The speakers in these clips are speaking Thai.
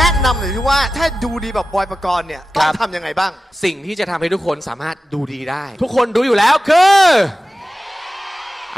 นำหน่อยที่ว่าถ้าดูดีแบบบอยประกรณ์เนี่ยต้อครังบ ทำยังไงบ้าง สิ่งที่จะทำให้ทุกคนสามารถดูดีได้ ทุกคนดูอยู่แล้วคือ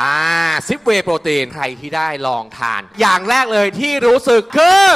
อ่าซิปเวย์โปรตีนใครที่ได้ลองทาน อย่างแรกเลยที่รู้สึกคือ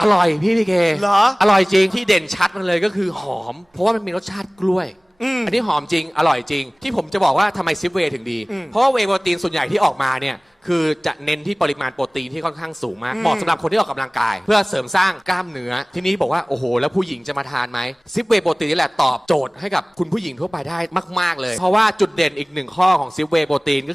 อร่อยพี่พี่เคเหรอ อร่อยจริงที่เด่นชัดมันเลยก็คือหอม เพราะว่ามันมีรสชาติกล้วย อืม อันนี้หอมจริง อร่อยจริง ที่ผมจะบอกว่าทำไมซิปเวย์ถึงดี อืมเพราะว่าเวย์โปรตีนส่วนใหญ่ที่ออกมาเนี่ย คือจะเน้นที่ปริมาณโปรตีนที่ค่อนข้างสูงมากอืม เหมาะสำหรับคนที่ออกกำลังกาย เพื่อเสริมสร้างกล้ามเนื้อ ทีนี้บอกว่า โอ้โห แล้วผู้หญิงจะมาทานไหมซิปเวย์โปรตีนนี่แหละตอบโจทย์ให้กับคุณผู้หญิงทั่วไปได้มาก ๆ เลย เพราะว่าจุดเด่นอีกหนึ่งข้อของซิปเวย์โปรตีนก็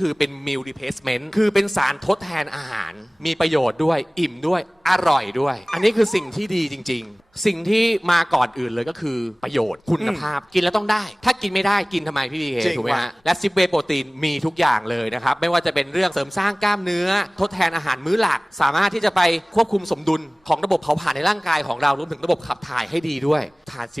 คือเป็นมิลดิเพสเมนต์คือเป็นสารทดแทนอาหาร มีประโยชน์ด้วยอิ่มด้วย อร่อยด้วย อันนี้คือสิ่งที่ดีจริง ๆ สิ่งที่มาก่อนอื่นเลยก็คือประโยชน์คุณภาพ กินแล้วต้องได้ ถ้ากินไม่ได้กินทำไมพี่พีเคจริงถูกไหมว่ะ ฮะและซิปเวย์โปรตีนมีทุกอย่างเลยนะครับ ไม่ว่าจะเป็นเรื่องเสริมสร้างกล้ามเนื้อ ทดแทนอาหารมื้อหลัก สามารถที่จะไปควบคุมสมดุลของระบบเผาผลาญในร่างกายของเรารวมถึงระบบขับถ่ายให้ดีด้วย ทานซิ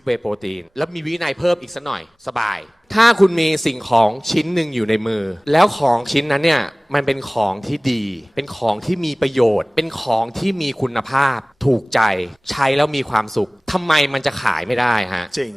ปเวย์โปรตีน แล้วมีวินัยเพิ่มอีกสักหน่อยสบาย ถ้าคุณมีสิ่งของชิ้นหนึ่งอยู่ในมือ แล้วของชิ้นนั้นเนี่ย มันเป็นของที่ดี เป็นของที่มีประโยชน์ เป็นของที่มีคุณภาพ ถูกใจ ใช้แล้วมีความสุขทำไมมันจะขายไม่ได้ฮะ จริง